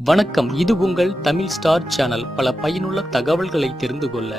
வணக்கம். இது உங்கள் தமிழ் ஸ்டார் சேனல். பல பயனுள்ள தகவல்களை தெரிந்து கொள்ள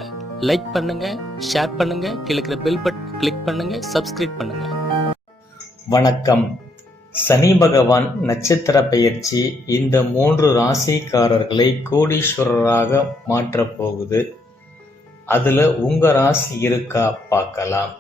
லைக் பண்ணுங்க ஷேர் பண்ணுங்க கிழக்கிற பெல் பட்டன் கிளிக் பண்ணுங்க சப்ஸ்கிரைப் பண்ணுங்க. வணக்கம். சனி பகவான் நட்சத்திர பெயர்ச்சி இந்த மூன்று ராசிக்காரர்களை கோடீஸ்வரராக மாற்றப் போகுது. அதுல உங்க ராசி இருக்கா பார்க்கலாம்.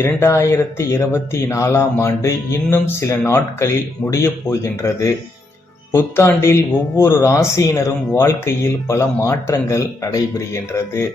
இரண்டாயிரத்தி இருபத்தி நாலாம் ஆண்டு இன்னும் சில நாட்களில் முடிய போகின்றது. புத்தாண்டில் ஒவ்வொரு ராசியினரும் வாழ்க்கையில் பல மாற்றங்கள் நடைபெறுகின்றது.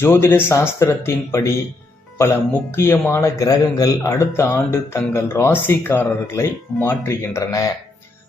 ஜோதிட சாஸ்திரத்தின்படி பல முக்கியமான கிரகங்கள் அடுத்த ஆண்டு தங்கள் ராசிக்காரர்களை மாற்றுகின்றன.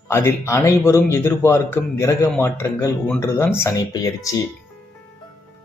அதில் அனைவரும் எதிர்பார்க்கும் கிரக மாற்றங்கள் ஒன்றுதான் சனி பெயர்ச்சி.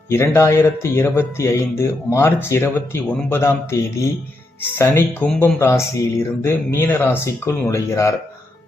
இரண்டாயிரத்தி இருபத்தி ஐந்து மார்ச் இருபத்தி ஒன்பதாம் தேதி சனி கும்பம் ராசியில் இருந்து மீன ராசிக்குள் நுழைகிறார்.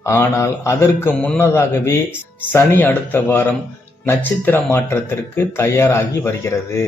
ஆனால் அதற்கு முன்னதாகவே சனி அடுத்த வாரம் நட்சத்திர மாற்றத்திற்கு தயாராகி வருகிறது.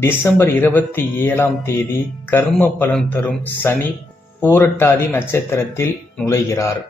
டிசம்பர் இருபத்தி ஏழாம் தேதி கர்ம பலன் தரும் சனி பூரட்டாதி நட்சத்திரத்தில் நுழைகிறார்.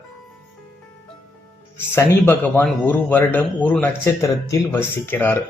சனி பகவான் ஒரு வருடம் ஒரு நட்சத்திரத்தில் வசிக்கிறார்.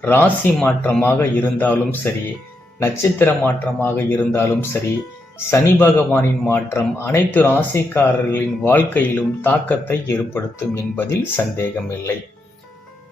ராசி மாற்றமாக இருந்தாலும் சரி நட்சத்திர மாற்றமாக இருந்தாலும் சரி சனி பகவானின் மாற்றம் அனைத்து ராசிக்காரர்களின் வாழ்க்கையிலும் தாக்கத்தை ஏற்படுத்தும் என்பதில் சந்தேகமில்லை.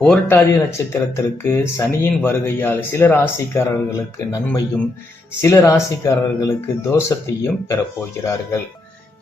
போர்ட்டாதி நட்சத்திரத்திற்கு சனியின் வருகையால் சில ராசிக்காரர்களுக்கு நன்மையும் சில ராசிக்காரர்களுக்கு தோஷத்தையும் பெறப்போகிறார்கள்.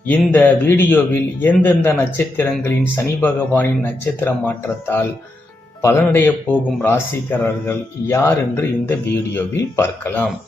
இந்த வீடியோவில் எந்தெந்த நட்சத்திரங்களின் சனி பகவானின் நட்சத்திர மாற்றத்தால் பலனடைய போகும் ராசிக்காரர்கள் யார் என்று இந்த வீடியோவில் பார்க்கலாம்.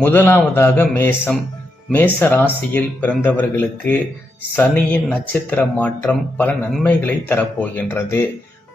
முதலாவதாக மேசம். மேச ராசியில் பிறந்தவர்களுக்கு சனியின் நட்சத்திர மாற்றம் பல நன்மைகளை தரப்போகின்றது.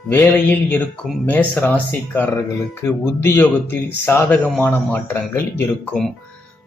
வேலையில் இருக்கும் மேச ராசிக்காரர்களுக்கு உத்தியோகத்தில் சாதகமான மாற்றங்கள் இருக்கும்.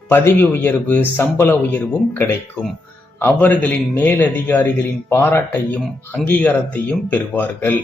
பதவி உயர்வு சம்பள உயர்வும் கிடைக்கும். அவர்களின் மேலதிகாரிகளின் பாராட்டையும் அங்கீகாரத்தையும் பெறுவார்கள்.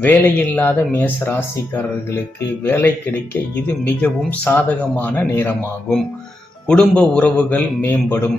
வேலையில்லாத மேச ராசிக்காரர்களுக்கு வேலை கிடைக்க இது மிகவும் சாதகமான நேரமாகும். குடும்ப உறவுகள் மேம்படும்.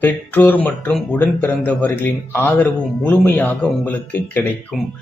பெற்றோர் மற்றும் உடன் பிறந்தவர்களின் ஆதரவு முழுமையாக உங்களுக்கு கிடைக்கும்.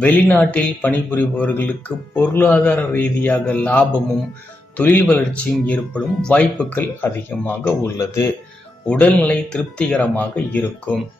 வெளிநாட்டில் பணிபுரிபவர்களுக்கு பொருளாதார ரீதியாக லாபமும் தொழில் வளர்ச்சியும் ஏற்படும் வாய்ப்புகள் அதிகமாக உள்ளது. உடல்நிலை திருப்திகரமாக இருக்கும்.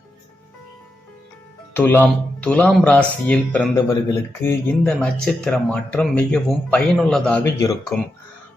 துலாம் துலாம் ராசியில் பிறந்தவர்களுக்கு இந்த நட்சத்திர மாற்றம் மிகவும் பயனுள்ளதாக இருக்கும்.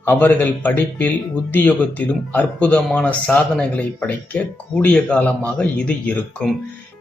அவர்கள் படிப்பில் உத்தியோகத்திலும் அற்புதமான சாதனைகளை படைக்க கூடிய காலமாக இது இருக்கும்.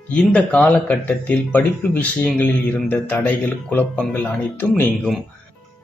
இந்த காலகட்டத்தில் படிப்பு விஷயங்களில் இருந்த தடைகள் குழப்பங்கள் அனைத்தும் நீங்கும்.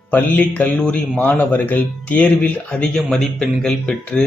பள்ளி கல்லூரி மாணவர்கள் தேர்வில் அதிக மதிப்பெண்கள் பெற்று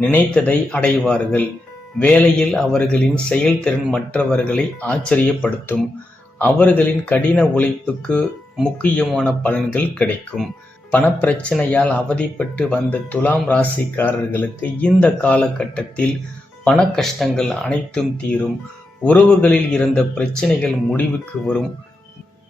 நினைத்ததை அடைவார்கள். வேலையில் அவர்களின் செயல்திறன் மற்றவர்களை ஆச்சரியப்படுத்தும். அவர்களின் கடின உழைப்புக்கு முக்கியமான பலன்கள் கிடைக்கும். பணப்பிரச்சனையால் அவதிப்பட்டு வந்த துலாம் ராசிக்காரர்களுக்கு இந்த காலகட்டத்தில் பண கஷ்டங்கள் அனைத்தும் தீரும். உறவுகளில் இருந்த பிரச்சனைகள் முடிவுக்கு வரும்.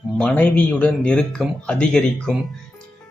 மனைவியுடன் நெருக்கம் அதிகரிக்கும்.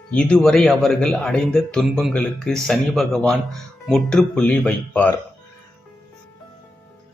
இதுவரை அவர்கள் அடைந்த துன்பங்களுக்கு சனி பகவான் முற்றுப்புள்ளி வைப்பார்.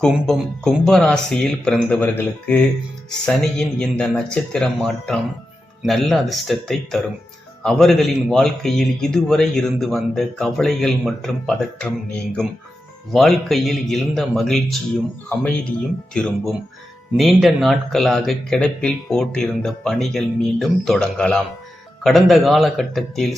கும்பம் கும்பராசியில் பிறந்தவர்களுக்கு சனியின் இந்த நட்சத்திர மாற்றம் நல்ல அதிர்ஷ்டத்தை தரும். அவர்களின் வாழ்க்கையில் இதுவரை இருந்து வந்த கவலைகள் மற்றும் பதற்றம் நீங்கும். வாழ்க்கையில் இழந்த மகிழ்ச்சியும் அமைதியும் திரும்பும். நீண்ட நாட்களாக கிடப்பில் போட்டிருந்த பணிகள் மீண்டும் தொடங்கலாம். கடந்த காலகட்டத்தில்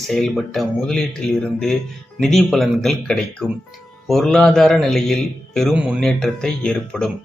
செயல்பட்ட முதலீட்டிலிருந்து நிதி பலன்கள் கிடைக்கும். பொருளாதார நிலையில் பெரும் முன்னேற்றத்தை ஏற்படும்.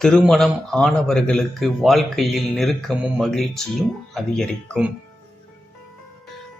திருமணம் ஆனவர்களுக்கு வாழ்க்கையில் நெருக்கமும் மகிழ்ச்சியும் அதிகரிக்கும்.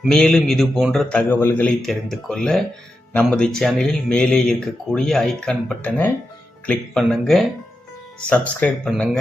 மேலும் இது போன்ற தகவல்களை தெரிந்து கொள்ள நமது சேனலில் மேலே இருக்கக்கூடிய ஐக்கான் பட்டனை கிளிக் பண்ணுங்க சப்ஸ்கிரைப் பண்ணுங்க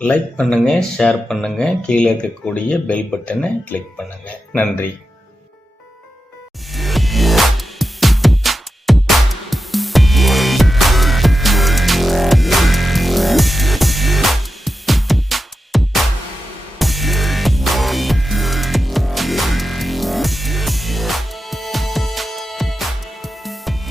லைக் பண்ணுங்க ஷேர் பண்ணுங்க கீழே இருக்கக்கூடிய பெல் பட்டனை கிளிக் பண்ணுங்க. நன்றி.